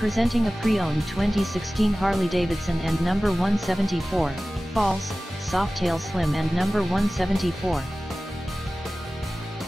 Presenting a pre-owned 2016 Harley-Davidson and number 174, FLS, Softail Slim and number 174.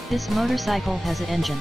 This motorcycle has an engine.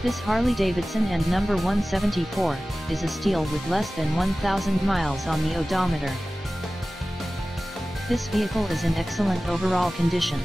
This Harley-Davidson and number 174, is a steal with less than 1000 miles on the odometer. This vehicle is in excellent overall condition.